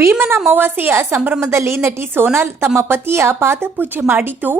ಭೀಮನ ಅಮಾವಾಸ್ಯೆಯ ಸಂಭ್ರಮದಲ್ಲಿ ನಟಿ ಸೋನಾಲ್ ತಮ್ಮ ಪತಿಯ ಪಾದಪೂಜೆ ಮಾಡಿದ್ದು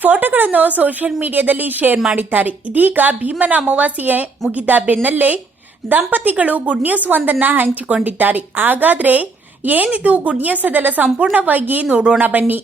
ಫೋಟೋಗಳನ್ನು ಸೋಷಿಯಲ್ ಮೀಡಿಯಾದಲ್ಲಿ ಶೇರ್ ಮಾಡಿದ್ದಾರೆ. ಇದೀಗ ಭೀಮನ ಅಮಾವಾಸ್ಯೆ ಮುಗಿದ ಬೆನ್ನಲ್ಲೇ ದಂಪತಿಗಳು ಗುಡ್ ನ್ಯೂಸ್ ಒಂದನ್ನ ಹಂಚಿಕೊಂಡಿದ್ದಾರೆ. ಹಾಗಾದ್ರೆ ಏನಿದು ಗುಡ್ ನ್ಯೂಸ್ ಅದೆಲ್ಲ ಸಂಪೂರ್ಣವಾಗಿ ನೋಡೋಣ ಬನ್ನಿ.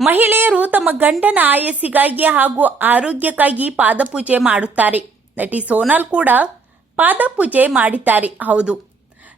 ಮಹಿಳೆಯರು ತಮ್ಮ ಗಂಡನ ಆಯಸ್ಸಿಗಾಗಿ ಹಾಗೂ ಆರೋಗ್ಯಕ್ಕಾಗಿ ಪಾದಪೂಜೆ ಮಾಡುತ್ತಾರೆ. ನಟಿ ಸೋನಾಲ್ ಕೂಡ ಪಾದಪೂಜೆ ಮಾಡಿದ್ದಾರೆ. ಹೌದು.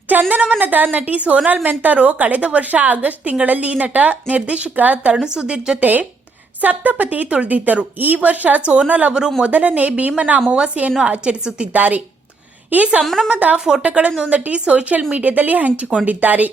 ಚಂದನವನದ ನಟಿ ಸೋನಾಲ್ ಮೆಂತಾರೋ ಕಳೆದ ವರ್ಷ ಆಗಸ್ಟ್ ತಿಂಗಳಲ್ಲಿ ನಟ ನಿರ್ದೇಶಕ ತರುಣ್ ಸುಧೀರ್ ಜೊತೆ ಸಪ್ತಪತಿ ತುಳಿದಿದ್ದರು. ಈ ವರ್ಷ ಸೋನಾಲ್ ಅವರು ಮೊದಲನೇ ಭೀಮನ ಅಮಾವಾಸ್ಯೆಯನ್ನು ಆಚರಿಸುತ್ತಿದ್ದಾರೆ. ಈ ಸಂಭ್ರಮದ ಫೋಟೋಗಳನ್ನು ನಟಿ ಸೋಷಿಯಲ್ ಮೀಡಿಯಾದಲ್ಲಿ ಹಂಚಿಕೊಂಡಿದ್ದಾರೆ.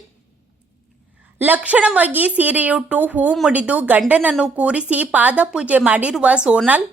ಲಕ್ಷಣವಾಗಿ ಸೀರೆಯುಟ್ಟು, ಹೂ ಮುಡಿದು ಗಂಡನನ್ನು ಕೂರಿಸಿ ಪಾದಪೂಜೆ ಮಾಡಿರುವ ಸೋನಾಲ್,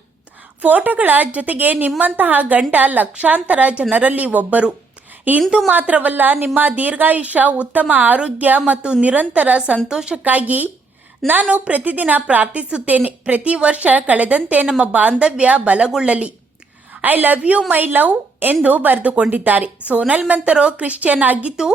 ಫೋಟೋಗಳ ಜೊತೆಗೆ ನಿಮ್ಮಂತಹ ಗಂಡ ಲಕ್ಷಾಂತರ ಜನರಲ್ಲಿ ಒಬ್ಬರು. ಇಂದು ಮಾತ್ರವಲ್ಲ ನಿಮ್ಮ ದೀರ್ಘಾಯುಷ ಉತ್ತಮ ಆರೋಗ್ಯ ಮತ್ತು ನಿರಂತರ ಸಂತೋಷಕ್ಕಾಗಿ ನಾನು ಪ್ರತಿದಿನ ಪ್ರಾರ್ಥಿಸುತ್ತೇನೆ. ಪ್ರತಿ ವರ್ಷ ಕಳೆದಂತೆ ನಮ್ಮ ಬಾಂಧವ್ಯ ಬಲಗೊಳ್ಳಲಿ. I love you my love ಎಂದು ಬರೆದುಕೊಂಡಿದ್ದಾರೆ. ಸೋನಲ್ ಮಂತರೋ ಕ್ರಿಶ್ಚಿಯನ್ ಆಗಿದ್ದು,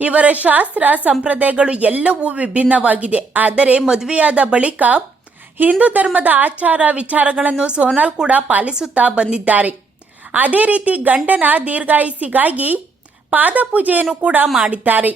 ಇವರ ಶಾಸ್ತ್ರ, ಸಂಪ್ರದಾಯಗಳು ಎಲ್ಲವೂ ವಿಭಿನ್ನವಾಗಿದೆ. ಆದರೆ ಮದುವೆಯಾದ ಬಳಿಕ ಹಿಂದೂ ಧರ್ಮದ ಆಚಾರ ವಿಚಾರಗಳನ್ನು ಸೋನಾಲ್ ಕೂಡ ಪಾಲಿಸುತ್ತಾ ಬಂದಿದ್ದಾರೆ. ಅದೇ ರೀತಿ ಗಂಡನ ದೀರ್ಘಾಯುಸ್ಸಿಗಾಗಿ ಪಾದಪೂಜೆಯನ್ನು ಕೂಡ ಮಾಡಿದ್ದಾರೆ.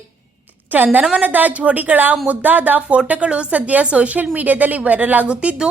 ಚಂದನವನದ ಜೋಡಿಗಳ ಮುದ್ದಾದ ಫೋಟೋಗಳು ಸದ್ಯ ಸೋಷಿಯಲ್ ಮೀಡಿಯಾದಲ್ಲಿ ವೈರಲ್ ಆಗುತ್ತಿದ್ದು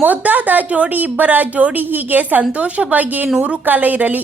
ಮುದ್ದಾದ ಜೋಡಿ ಇಬ್ಬರ ಜೋಡಿ ಹೀಗೆ ಸಂತೋಷವಾಗಿ ನೂರು ಕಾಲ ಇರಲಿ,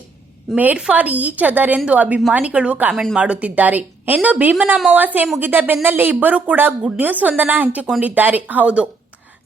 ಮೇಡ್ ಫಾರ್ ಈಚ್ ಅದರ್ ಎಂದು ಅಭಿಮಾನಿಗಳು ಕಾಮೆಂಟ್ ಮಾಡುತ್ತಿದ್ದಾರೆ. ಇನ್ನು ಭೀಮನ ಅಮಾವಾಸ್ಯೆ ಮುಗಿದ ಬೆನ್ನಲ್ಲೇ ಇಬ್ಬರು ಕೂಡ ಗುಡ್ ನ್ಯೂಸ್ ಒಂದನ್ನ ಹಂಚಿಕೊಂಡಿದ್ದಾರೆ. ಹೌದು,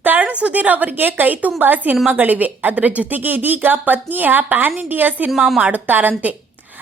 ತರುಣ್ ಸುಧೀರ್ ಅವರಿಗೆ ಕೈ ತುಂಬ ಸಿನಿಮಾಗಳಿವೆ. ಅದರ ಜೊತೆಗೆ ಇದೀಗ ಪತ್ನಿಯ ಪ್ಯಾನ್ ಇಂಡಿಯಾ ಸಿನಿಮಾ ಮಾಡುತ್ತಾರಂತೆ.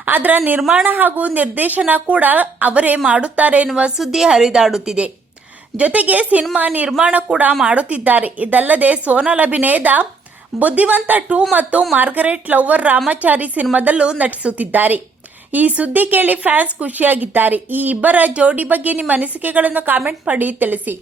ಅದರ ನಿರ್ಮಾಣ ಹಾಗೂ ನಿರ್ದೇಶನ ಕೂಡ ಅವರೇ ಮಾಡುತ್ತಾರೆ ಎನ್ನುವ ಸುದ್ದಿ ಹರಿದಾಡುತ್ತಿದೆ. ಜೊತೆಗೆ ಸಿನಿಮಾ ನಿರ್ಮಾಣ ಕೂಡ ಮಾಡುತ್ತಿದ್ದಾರೆ. ಇದಲ್ಲದೆ ಸೋನಲ್ ಅಭಿನಯದ ಬುದ್ಧಿವಂತ ಟೂ ಮತ್ತು ಮಾರ್ಗರೆಟ್ ಲವರ್ ರಾಮಾಚಾರಿ ಸಿನಿಮಾದಲ್ಲೂ ನಟಿಸುತ್ತಿದ್ದಾರೆ. ಈ ಸುದ್ದಿ ಕೇಳಿ ಫ್ಯಾನ್ಸ್ ಖುಷಿಯಾಗಿದ್ದಾರೆ. ಈ ಇಬ್ಬರ ಜೋಡಿ ಬಗ್ಗೆ ನಿಮ್ಮ ಅನಿಸಿಕೆಗಳನ್ನು ಕಾಮೆಂಟ್ ಮಾಡಿ ತಿಳಿಸಿ.